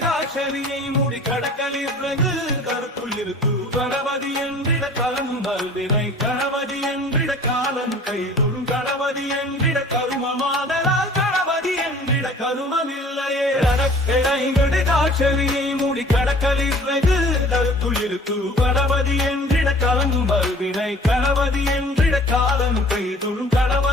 காட்சரியை மூடி கடக்கலிருந்து கருத்துள் இருக்கு கணபதி என்றிட கலன் மல்வினை கணபதி என்றிட காலம் கைதுடும் கணபதி என்றிட கருமமாதலால். கணபதி என்றிட கருமமில்லையே. அடக்கடைகடு காட்சரியை மூடி கடக்கலிருந்து கருத்துள் இருக்கு கணபதி என்றிட கலன் மல்வினை கணபதி என்றிட காலம் கைதுடும்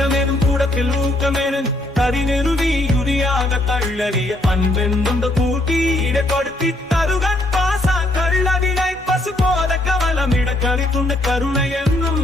உள்ளமெனும் கூடத்தில் ஊக்கமெனும் கரிநெருவி யுரியாக தள்ளறிய அன்பென்னும் கூட்டி இடப்படுத்தி தருகன் பாசா கள்ளவினை பசு போத கவலமிட துண்ட கருணை என்னும்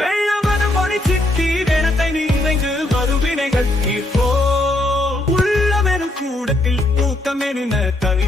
வெள்ளமன மொழி சித்தி வேணத்தை நீங்கு மறுவினைகள் தீர்ப்போ. உள்ளமெனும் கூடத்தில் ஊக்கமெனின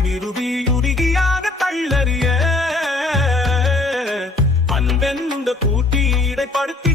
நிறுவி யுருகியாக தள்ளறிய அன்பென்னுண்ட கூட்டி இடைப்படுத்தி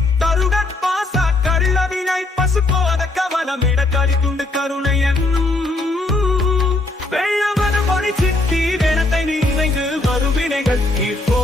கள்ளவினை பசு போத கவலமிட கரித்துண்டு கருணை என்னும் வெள்ளமன மொழி சித்தி வேணத்தை நீங்கு மறுவினைகள். தீர்ப்போ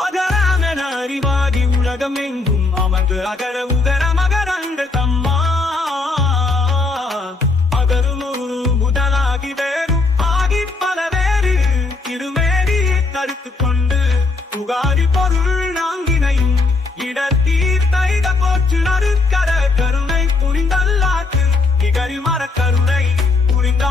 அகராமென அறிவாகி உலகம் எங்கும் அமர்ந்து அகர உதரமாக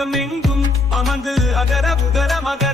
உலகம் எங்கும் அமர்ந்து அகர உதர மகர